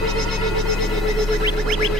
すごい!